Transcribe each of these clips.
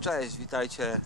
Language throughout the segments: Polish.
Cześć, witajcie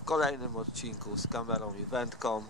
w kolejnym odcinku z kamerą i wędką.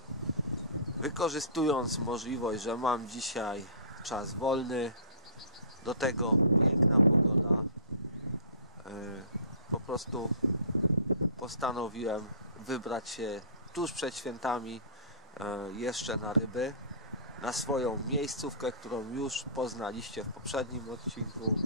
Wykorzystując możliwość, że mam dzisiaj czas wolny, do tego piękna pogoda, yy, po prostu postanowiłem wybrać się tuż przed świętami yy, jeszcze na ryby, na swoją miejscówkę, którą już poznaliście w poprzednim odcinku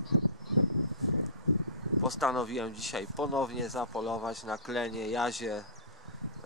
postanowiłem dzisiaj ponownie zapolować na klenie jazie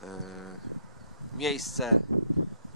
yy, miejsce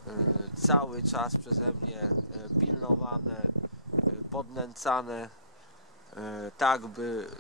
yy, cały czas przeze mnie yy, pilnowane podnęcane tak by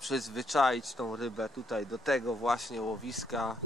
przyzwyczaić tą rybę tutaj do tego właśnie łowiska.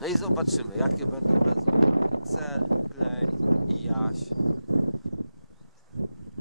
No i zobaczymy jakie będą rezultaty. Cel, kleń i jaś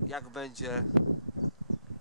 jak będzie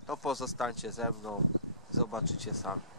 to pozostańcie ze mną zobaczycie sami.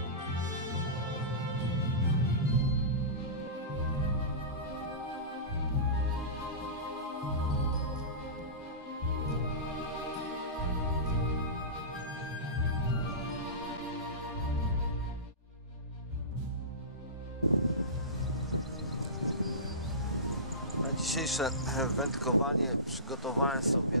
Na dzisiejsze wędkowanie przygotowałem sobie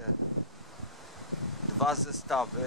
dwa zestawy.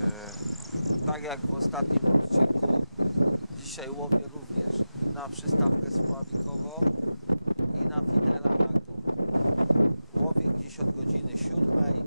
E, Tak jak w ostatnim odcinku, dzisiaj łowię również na przystawkę spławikową i na fidera go. Łowię gdzieś od godziny siódmej.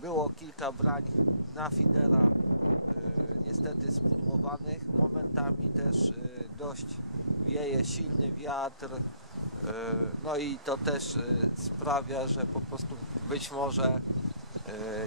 Było kilka brań na fidera, e, niestety spudłowanych. Momentami też e, dość wieje silny wiatr, no i to też e, sprawia, że po prostu być może e,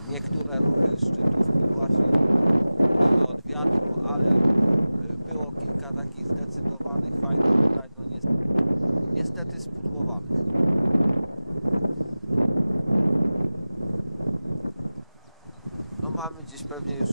niektóre ruchy szczytówki właśnie były od wiatru, ale e, było kilka takich zdecydowanych, fajnych udań, no niestety, niestety spudłowanych. No mamy gdzieś pewnie już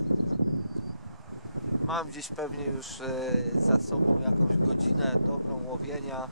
Mam gdzieś pewnie już e, za sobą jakąś godzinę dobrą łowienia.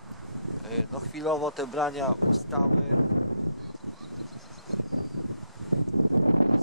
E, No chwilowo te brania ustały.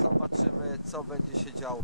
Zobaczymy co będzie się działo.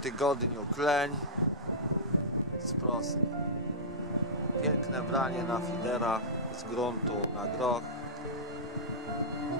Tygodniu kleń z. Piękne branie na fidera z gruntu na groch.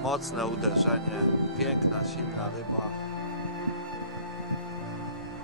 Mocne uderzenie, piękna, silna ryba.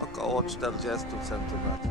Około 40 cm.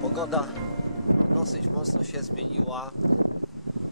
Pogoda dosyć mocno się zmieniła.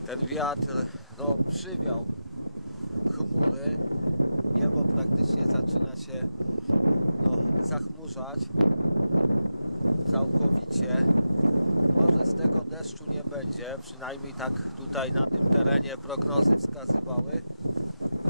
Ten wiatr no, przywiał chmury. Niebo praktycznie zaczyna się no, zachmurzać całkowicie. Może z tego deszczu nie będzie, przynajmniej tak tutaj na tym terenie prognozy wskazywały,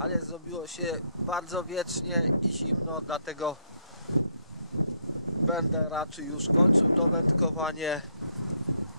ale zrobiło się bardzo wiecznie i zimno, dlatego będę raczej już kończył to wędkowanie.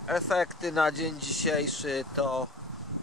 Efekty na dzień dzisiejszy to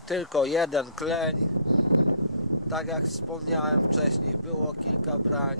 tylko jeden kleń. Tak jak wspomniałem wcześniej, było kilka brań.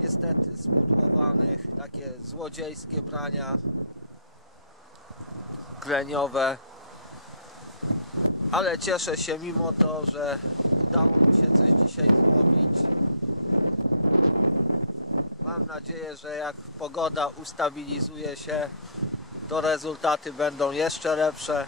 Niestety zbudłowanych, takie złodziejskie brania kleniowe. Ale cieszę się mimo to, że udało mi się coś dzisiaj złowić. Mam nadzieję, że jak pogoda ustabilizuje się, to rezultaty będą jeszcze lepsze.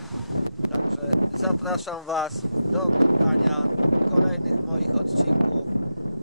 Także zapraszam Was do oglądania kolejnych moich odcinków.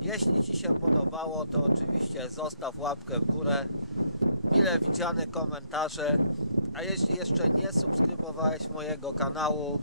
Jeśli Ci się podobało, to oczywiście zostaw łapkę w górę, mile widziane komentarze. A jeśli jeszcze nie subskrybowałeś mojego kanału,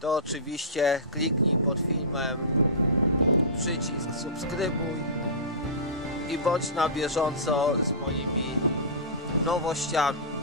to oczywiście kliknij pod filmem przycisk subskrybuj i bądź na bieżąco z moimi nowościami.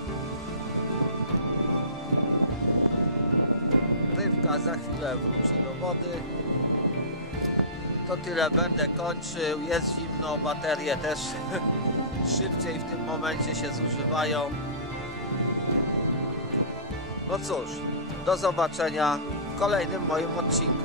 Rybka za chwilę wróci do wody. To tyle będę kończył. Jest zimno, baterie też szybciej w tym momencie się zużywają. No cóż, do zobaczenia w kolejnym moim odcinku.